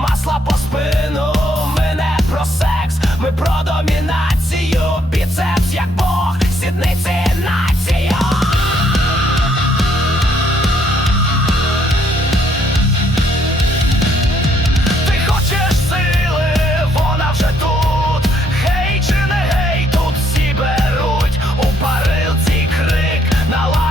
масла по спину, ми не про секс, ми про домінацію, біцепс як бог, сідниці на.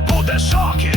буде шок і